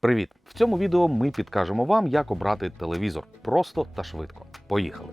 Привіт! В цьому відео ми підкажемо вам, як обрати телевізор просто та швидко. Поїхали!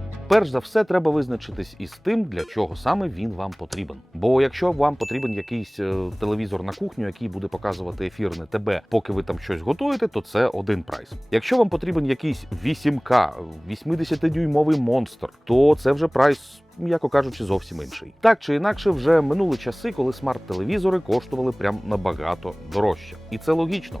Перш за все, треба визначитись із тим, для чого саме він вам потрібен. Бо якщо вам потрібен якийсь е, телевізор на кухню, який буде показувати ефірне ТБ, поки ви там щось готуєте, то це один прайс. Якщо вам потрібен якийсь 8К, 80-дюймовий монстр, то це вже прайс. М'яко кажучи, зовсім інший. Так чи інакше, вже минули часи, коли смарт-телевізори коштували прям набагато дорожче. І це логічно.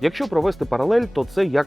Якщо провести паралель, то це як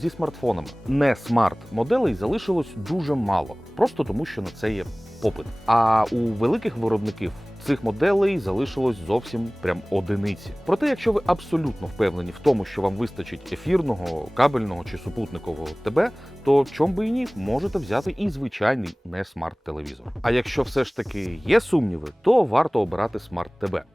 зі смартфонами. Не смарт-моделей залишилось дуже мало, просто тому що на це є попит. А у великих виробників цих моделей залишилось зовсім прям одиниці. Проте, якщо ви абсолютно впевнені в тому, що вам вистачить ефірного, кабельного чи супутникового ТБ, то чом би і ні, можете взяти і звичайний не смарт-телевізор. А якщо все ж таки є сумніви, то варто обирати смарт-ТБ.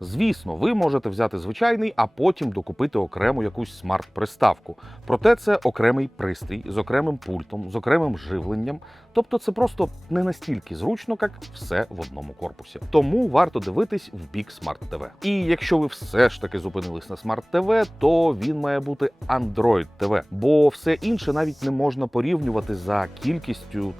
Звісно, ви можете взяти звичайний, а потім докупити окрему якусь смарт-приставку. Проте це окремий пристрій з окремим пультом, з окремим живленням. Тобто це просто не настільки зручно, як все в одному корпусі. Тому варто дивитись в бік Smart TV. І якщо ви все ж таки зупинились на Smart TV, то він має бути Android TV, бо все інше навіть не можна порівнювати за кількістю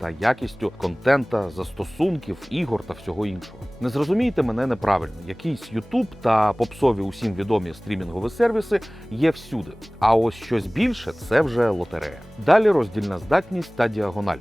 та якістю контента, застосунків, ігор та всього іншого. Не зрозумійте мене неправильно, якийсь YouTube та попсові усім відомі стрімінгові сервіси є всюди. А ось щось більше це вже лотерея. Далі роздільна здатність та діагональ.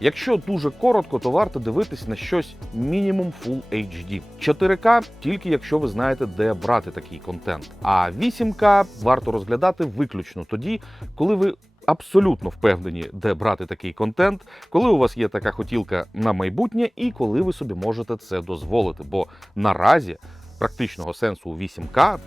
Якщо дуже коротко, то варто дивитись на щось мінімум Full HD. 4К тільки якщо ви знаєте, де брати такий контент. А 8К варто розглядати виключно тоді, коли ви абсолютно впевнені, де брати такий контент, коли у вас є така хотілка на майбутнє, і коли ви собі можете це дозволити. Бо наразі практичного сенсу у 8К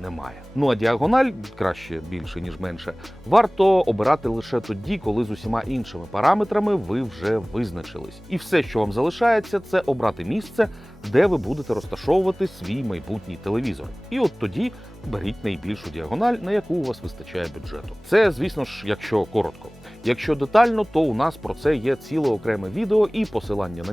немає. Ну а діагональ краще більше ніж менше. Варто обирати лише тоді, коли з усіма іншими параметрами ви вже визначились. І все, що вам залишається, це обрати місце, де ви будете розташовувати свій майбутній телевізор. І от тоді беріть найбільшу діагональ, на яку у вас вистачає бюджету. Це, звісно ж, якщо коротко. Якщо детально, то у нас про це є ціле окреме відео, і посилання на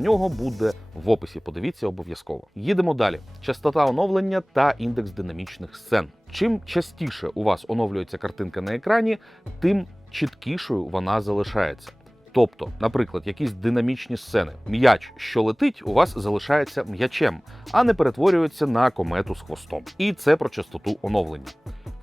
нього буде в описі. Подивіться обов'язково. Їдемо далі. Частота оновлення та індекс динамічних сцен. Чим частіше у вас оновлюється картинка на екрані, тим чіткішою вона залишається. Тобто, наприклад, якісь динамічні сцени. М'яч, що летить, у вас залишається м'ячем, а не перетворюється на комету з хвостом. І це про частоту оновлення.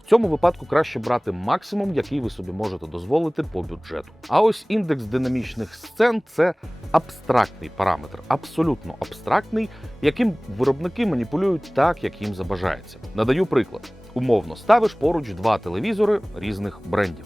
В цьому випадку краще брати максимум, який ви собі можете дозволити по бюджету. А ось індекс динамічних сцен це абстрактний параметр, абсолютно абстрактний, яким виробники маніпулюють так, як їм забажається. Надаю приклад: умовно ставиш поруч два телевізори різних брендів.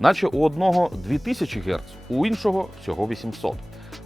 Наче у одного 2000 Гц, у іншого всього 800.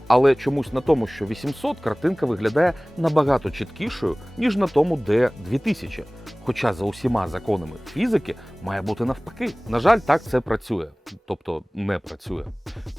Але чомусь на тому, що 800 картинка виглядає набагато чіткішою, ніж на тому, де 2000. Хоча за усіма законами фізики має бути навпаки. На жаль, так це працює, тобто не працює.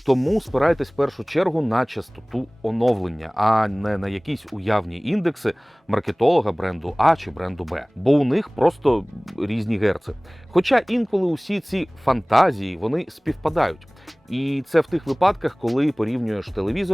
Тому спирайтесь в першу чергу на частоту оновлення, а не на якісь уявні індекси маркетолога бренду А чи бренду Б. Бо у них просто різні герци. Хоча інколи усі ці фантазії вони співпадають. І це в тих випадках, коли порівнюєш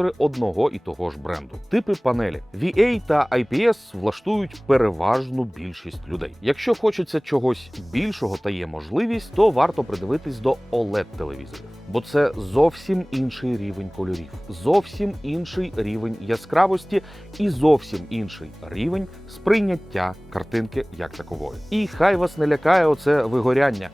телевізори одного і того ж бренду. Типи панелі VA та IPS влаштують переважну більшість людей. Якщо хочеться чогось більшого та є можливість, то варто придивитись до oled телевізорів, бо це зовсім інший рівень кольорів, зовсім інший рівень яскравості і зовсім інший рівень сприйняття картинки як такової. І хай вас не лякає оце вигоряння.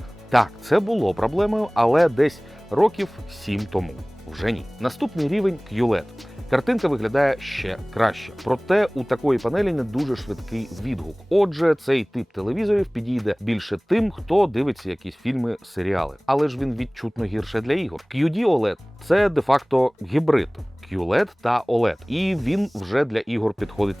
Так, це було проблемою, але десь років сім тому. Вже ні. Наступний рівень QLED. Картинка виглядає ще краще, проте у такої панелі не дуже швидкий відгук. Отже, цей тип телевізорів підійде більше тим, хто дивиться якісь фільми, серіали. Але ж він відчутно гірше для ігор. QD OLED – це де-факто гібрид. QLED та OLED. І він вже для ігор підходить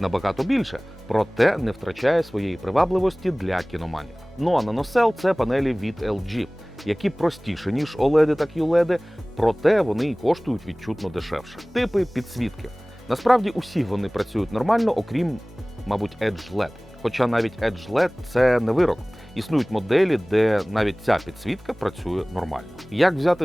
набагато більше, проте не втрачає своєї привабливості для кіноманів. Ну а NanoCell – це панелі від LG, які простіші, ніж OLED та QLED, проте вони і коштують відчутно дешевше. Типи підсвітки. Насправді усі вони працюють нормально, окрім, мабуть, Edge LED. Хоча навіть Edge LED – це не вирок. Існують моделі, де навіть ця підсвітка працює нормально. Як взяти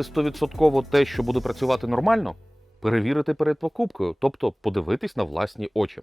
100% те, що буде працювати нормально? Перевірити перед покупкою, тобто подивитись на власні очі.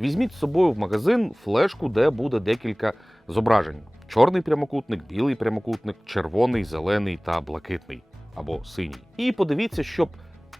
Візьміть з собою в магазин флешку, де буде декілька зображень. чорний прямокутник, білий прямокутник, червоний, зелений та блакитний або синій. І подивіться, щоб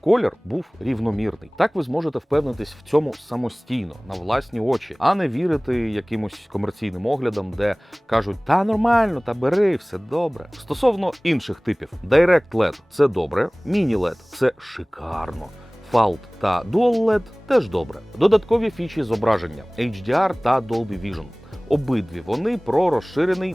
колір був рівномірний. Так ви зможете впевнитись в цьому самостійно на власні очі, а не вірити якимось комерційним оглядам, де кажуть, та нормально, та бери, все добре. Стосовно інших типів, Direct LED – це добре, Mini LED – це шикарно. Falt та Dual LED теж добре. Додаткові фічі зображення HDR та Dolby Vision. Обидві вони про розширений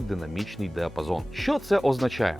динамічний діапазон. Що це означає?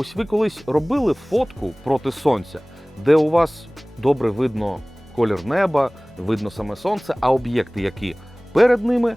Ось ви колись робили фотку проти сонця, де у вас добре видно колір неба, видно саме сонце, а об'єкти, які перед ними,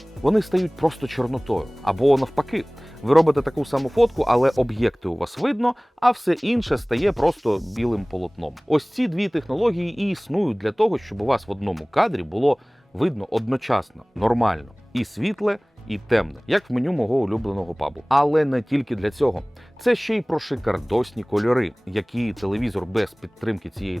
вони стають просто чорнотою. Або навпаки, ви робите таку саму фотку, але об'єкти у вас видно, а все інше стає просто білим полотном. Ось ці дві технології і існують для того, щоб у вас в одному кадрі було видно одночасно, нормально і світле, і темне, як в меню мого улюбленого пабу. Але не тільки для цього. Це ще й про шикардосні кольори, які телевізор без підтримки цієї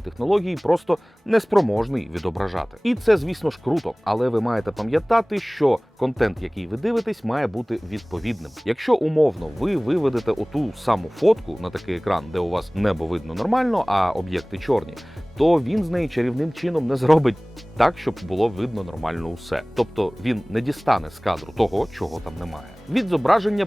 технології просто неспроможний відображати. І це, звісно ж, круто, але ви маєте пам'ятати, що контент, який ви дивитесь, має бути відповідним. Якщо умовно ви виведете оту саму фотку на такий екран, де у вас небо видно нормально, а об'єкти чорні, то він з неї чарівним чином не зробить так, щоб було видно нормально усе. Тобто він не дістане з кадру того, чого там немає. Від зображення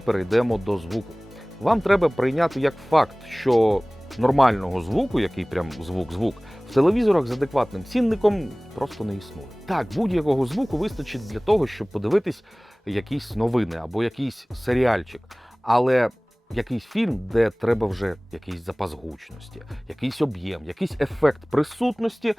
перейдемо до звуку. Вам треба прийняти як факт, що нормального звуку, який прям звук-звук, в телевізорах з адекватним цінником просто не існує. Так, будь-якого звуку вистачить для того, щоб подивитись якісь новини або якийсь серіальчик. Але якийсь фільм, де треба вже якийсь запас гучності, якийсь об'єм, якийсь ефект присутності,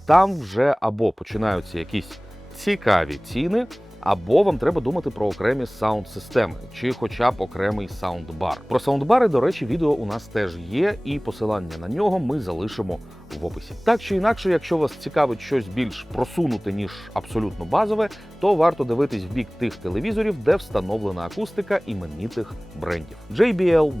там вже або починаються якісь цікаві ціни, або вам треба думати про окремі саунд-системи, чи хоча б окремий саундбар. Про саундбари, до речі, відео у нас теж є, і посилання на нього ми залишимо в описі. Так чи інакше, якщо вас цікавить щось більш просунуте, ніж абсолютно базове, то варто дивитись в бік тих телевізорів, де встановлена акустика іменитих брендів: JBL,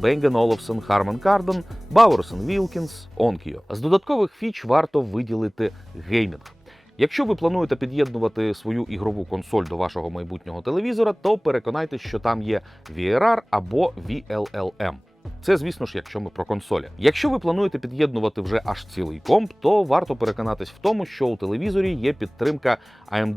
Bang Olufsen, Harman Kardon, Bowers Wilkins, Onkyo. З додаткових фіч варто виділити геймінг. Якщо ви плануєте під'єднувати свою ігрову консоль до вашого майбутнього телевізора, то переконайтесь, що там є VRR або VLLM. Це, звісно ж, якщо ми про консолі. Якщо ви плануєте під'єднувати вже аж цілий комп, то варто переконатись в тому, що у телевізорі є підтримка AMD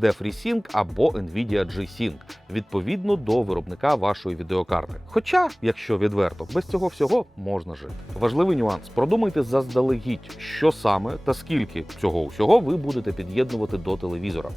FreeSync або Nvidia G-Sync, відповідно до виробника вашої відеокарти. Хоча, якщо відверто, без цього всього можна жити. Важливий нюанс: продумайте заздалегідь, що саме та скільки цього усього ви будете під'єднувати до телевізора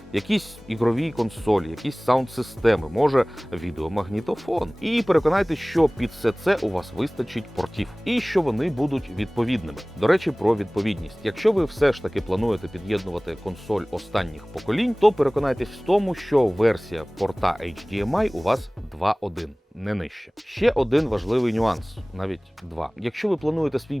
якісь ігрові консолі, якісь саунд-системи, може відеомагнітофон. І переконайтеся, що під все це у вас вистачить портів і що вони будуть відповідними. До речі, про відповідність. Якщо ви все ж таки плануєте під'єднувати консоль останніх поколінь, то переконайтесь в тому, що версія порта HDMI у вас 2.1 не нижче. Ще один важливий нюанс, навіть два. Якщо ви плануєте свій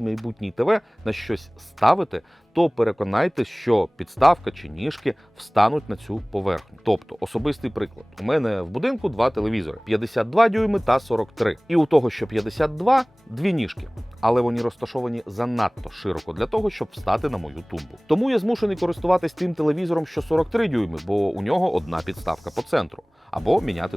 майбутній ТВ на щось ставити, то переконайтесь, що підставка чи ніжки встануть на цю поверхню. Тобто, особистий приклад: у мене в будинку два телевізори: 52 дюйми та 43. І у того, що 52 – дві ніжки. Але вони розташовані занадто широко для того, щоб встати на мою тумбу. Тому я змушений користуватись тим телевізором, що 43 дюйми, бо у нього одна підставка по центру, або міняти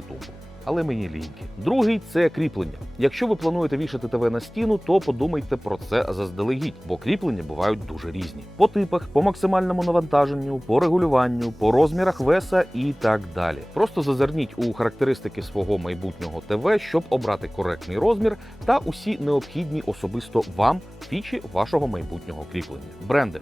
тумбу але мені ліньки. Другий це кріплення. Якщо ви плануєте вішати ТВ на стіну, то подумайте про це заздалегідь, бо кріплення бувають дуже різні. По типах, по максимальному навантаженню, по регулюванню, по розмірах веса і так далі. Просто зазирніть у характеристики свого майбутнього ТВ, щоб обрати коректний розмір та усі необхідні особисто вам фічі вашого майбутнього кріплення. Бренди.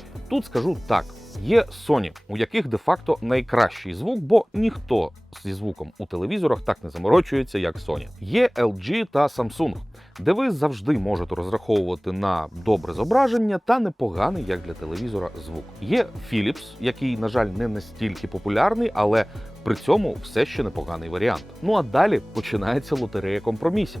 Тут скажу так: є Sony, у яких де-факто найкращий звук, бо ніхто зі звуком у телевізорах так не заморочується, як Sony. Є LG та Samsung, де ви завжди можете розраховувати на добре зображення та непоганий, як для телевізора, звук. Є Philips, який, на жаль, не настільки популярний, але при цьому все ще непоганий варіант. Ну а далі починається лотерея компромісів.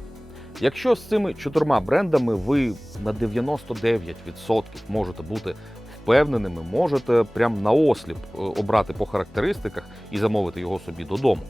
Якщо з цими чотирма брендами ви на 99% можете бути впевненими, можете прям наосліп е, обрати по характеристиках і замовити його собі додому,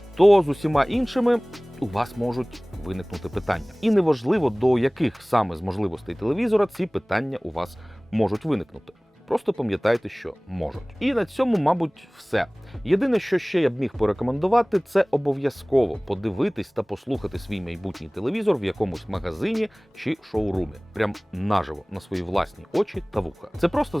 то з усіма іншими у вас можуть виникнути питання. І неважливо, до яких саме з можливостей телевізора ці питання у вас можуть виникнути. Просто пам'ятайте, що можуть. І на цьому, мабуть, все. Єдине, що ще я б міг порекомендувати, це обов'язково подивитись та послухати свій майбутній телевізор в якомусь магазині чи шоурумі, прям наживо на свої власні очі та вуха. Це просто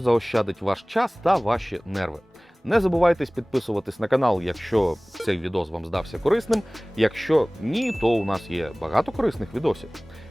заощадить ваш час та ваші нерви. Не забувайтесь підписуватись на канал, якщо цей відос вам здався корисним. Якщо ні, то у нас є багато корисних відосів.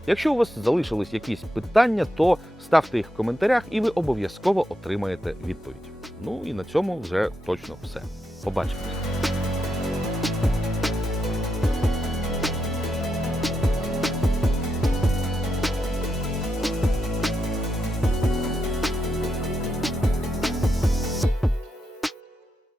Якщо у вас залишились якісь питання, то ставте їх в коментарях, і ви обов'язково отримаєте відповідь. Ну і на цьому вже точно все. Побачимось.